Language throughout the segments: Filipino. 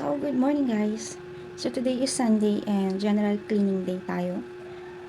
So, good morning guys. So, today is Sunday and general cleaning day tayo.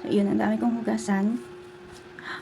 So, yun, ang dami kong hugasan.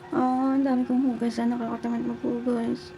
Oh, ang dami kong hugasan. Nakakatamad maghugas.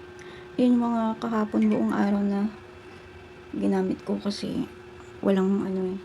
Yun yung mga kahapon buong araw na ginamit ko kasi walang ano eh.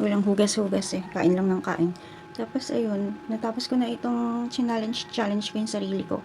Walang hugas-hugas eh. Kain lang ng kain. Tapos, ayun, natapos ko na itong challenge challenge ko yung sarili ko.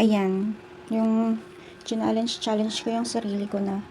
Ayan, yung challenge challenge ko yung sarili ko na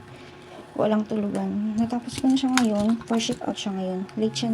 walang tulugan. Natapos ko na siya ngayon. For ship out siya ngayon. Late siya,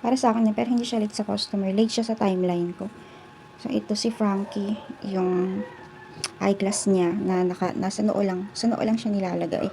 para sa akin pero hindi siya late sa customer. Late siya sa timeline ko. So, ito si Frankie, yung eyeglass niya na naka, nasa noo lang. Sa noo lang siya nilalagay.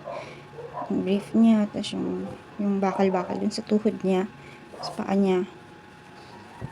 Yung brief niya, tapos yung, yung bakal-bakal dun sa tuhod niya, sa paa niya.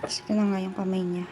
Tapos ito na nga yung kamay niya.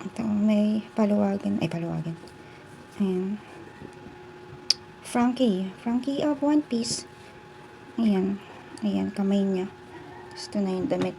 Ito, may paluwagan. Ay, paluwagan. Ayan. Frankie. Frankie of One Piece. Ayan. Ayan, kamay niya. Tapos ito na yung damit.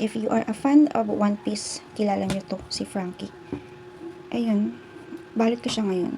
If you are a fan of One Piece, kilala niyo to, si Frankie. Ayun. Balit ko siya ngayon.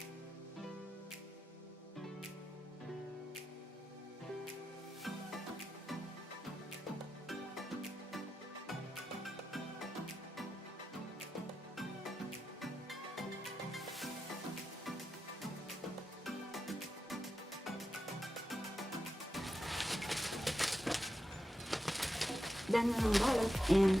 Na ng balot. And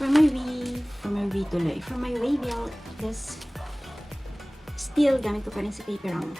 for my V, for my V tuloy. For my labial, this still gamit ko pa rin si paper round.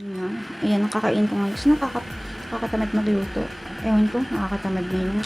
Ayan, ayan nakakain ko ngayon. Kasi nakaka, nakakatamad magluto. Ewan ko, nakakatamad na yun.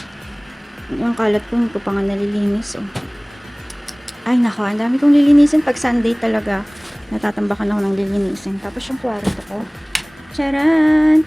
Yung kalat ko, hindi ko pa nga nalilinis. Oh. Ay, nako, ang dami kong lilinisin. Pag Sunday talaga, natatambakan ako ng lilinisin. Tapos yung kwarto ko. Charan!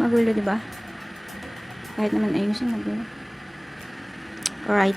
Magulo, di ba? Kahit naman ayusin, magulo. Alright.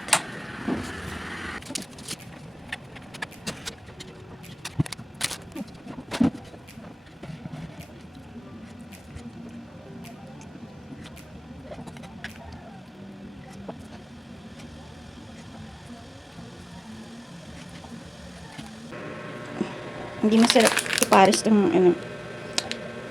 Hindi masarap ipares tong ano.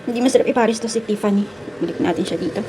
Hindi masarap ipares to si Tiffany. Balik natin siya dito.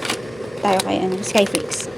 Tayo kay ano, Skyflakes.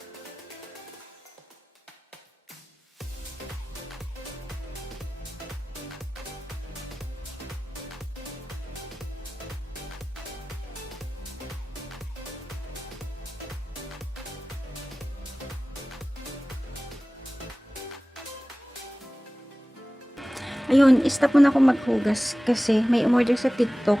Ayun, stop muna ako maghugas kasi may umorder sa TikTok.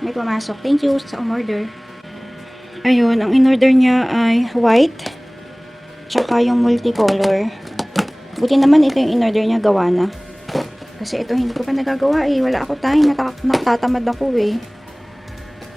May pumasok. Thank you sa umorder. Ayun, ang in-order niya ay white. Tsaka yung multicolor. Buti naman ito yung in-order niya gawa na. Kasi ito hindi ko pa nagagawa eh. Wala ako tayo. Natak natatamad ako eh.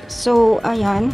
So, ayan.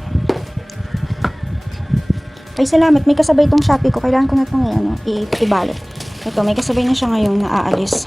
Ay, salamat. May kasabay itong Shopee ko. Kailangan ko na itong ano, i- ibalot. Ito, may kasabay na siya ngayon na aalis.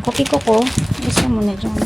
Copy ko ko. Isa muna dyan.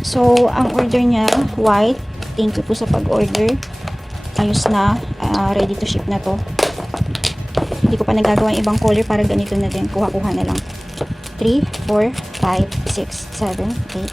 So, ang order niya, white. Thank you po sa pag-order. Ayos na. ah, ready to ship na to. Hindi ko pa nagagawa yung ibang color para ganito na din. Kuha-kuha na lang. 3, 4, 5, 6, 7, 8,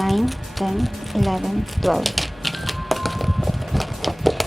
9, 10, 11, 12.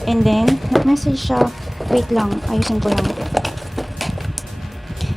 And then, nag-message siya. Wait lang, ayusin ko lang.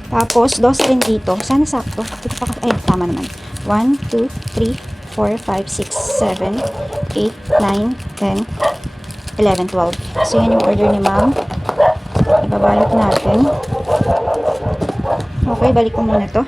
Tapos, dos rin dito. Sana sakto. Dito pa, ay, tama naman. 1, 2, 3, 4, 5, 6, 7, 8, 9, 10, 11, 12. So, yan yung order ni ma'am. Ibabalot natin. Okay, balik ko muna to.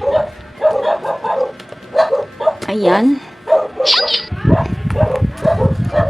Ayan.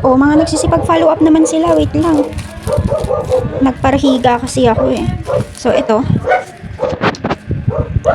Oh, mga nagsisipag follow up naman sila. Wait lang. Nagparahiga kasi ako eh. So, ito.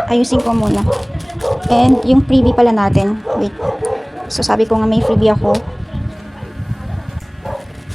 Ayusin ko muna. And yung freebie pala natin. Wait. So, sabi ko nga may freebie ako.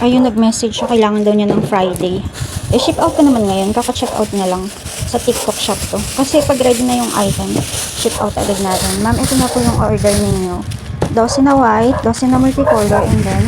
Ayun, nag-message siya. Kailangan daw niya ng Friday. Eh, ship out ko naman ngayon. Kaka-check out na lang sa TikTok shop to. Kasi pag ready na yung item, ship out agad natin. Ma'am, ito na po yung order ninyo. 12 na white, 12 na multicolor, and then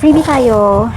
freebie tayo.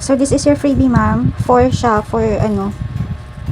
So, this is your freebie, ma'am. For siya, for ano,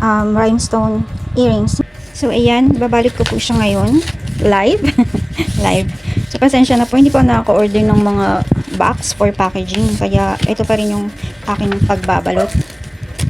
um, rhinestone earrings. So, ayan, babalik ko po siya ngayon. Live. Live. So, pasensya na po, hindi ako nakaka-order ng mga box for packaging. Kaya, ito pa rin yung aking pagbabalot.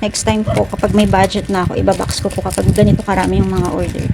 Next time po, kapag may budget na ako, ibabox ko po kapag ganito karami yung mga order.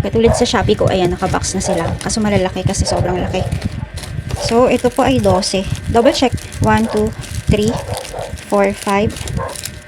Katulad sa Shopee ko, ayan, nakabox na sila. Kaso malalaki kasi sobrang laki. So, ito po ay 12. Double check. 1, 2, 3, 4, 5,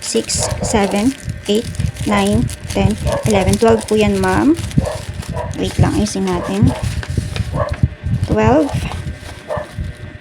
6, 7, 8, 9, 10, 11, 12 po yan, ma'am. Wait lang, ayusin natin. 12.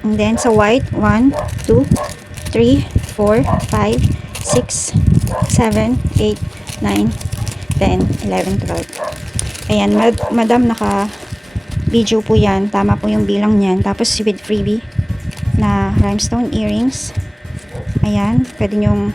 And then, sa white, 1, 2, 3, 4, 5, 6, 7, 8, 9, 10, 11, 12. Ayan, mad madam, naka video po yan. Tama po yung bilang niyan. Tapos with freebie na rhinestone earrings. Ayan, pwede nyong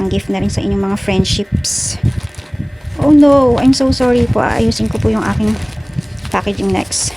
pang-gift na rin sa inyong mga friendships. Oh no, I'm so sorry po. Ayusin ko po yung aking packaging next.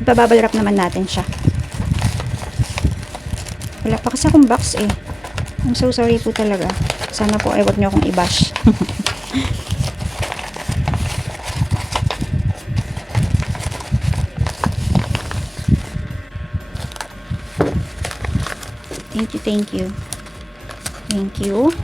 Ibababal wrap naman natin siya. Wala pa kasi akong box eh. I'm so sorry po talaga. Sana po ay wag niyo akong i-bash. Thank you, thank you. Thank you.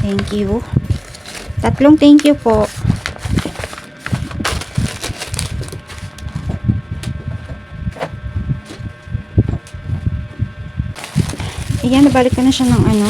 Thank you. Tatlong thank you po. Ayan, nabalik ko na siya ng ano,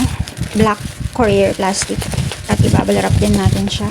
black courier plastic. At ibabalrap din natin siya.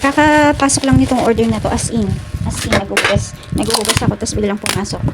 Kakapasok lang nitong order na to as in. As in, nagugas. Nagugas ako, tapos biglang pumasok.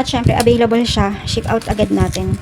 At syempre, available siya. Ship out agad natin.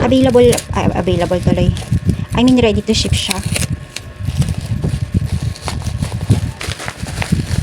Available, ah, available tuloy. I mean, ready to ship siya.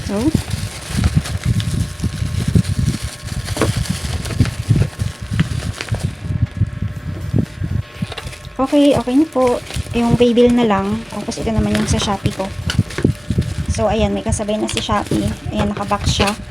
So, Okay, okay na po. Yung paybill na lang. Tapos ito naman yung sa Shopee ko. So, ayan, may kasabay na si Shopee. Ayan, nakabox siya.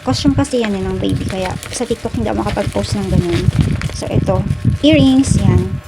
Costume kasi yan eh, ng baby. Kaya sa TikTok hindi ako makapag-post ng ganun. So, ito. Earrings, yan.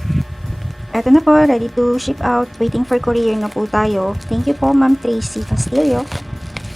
Ito na po, ready to ship out. Waiting for courier na po tayo. Thank you po, Ma'am Tracy Castillo.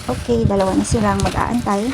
Okay, dalawa na silang mag-aantay.